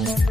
Yeah.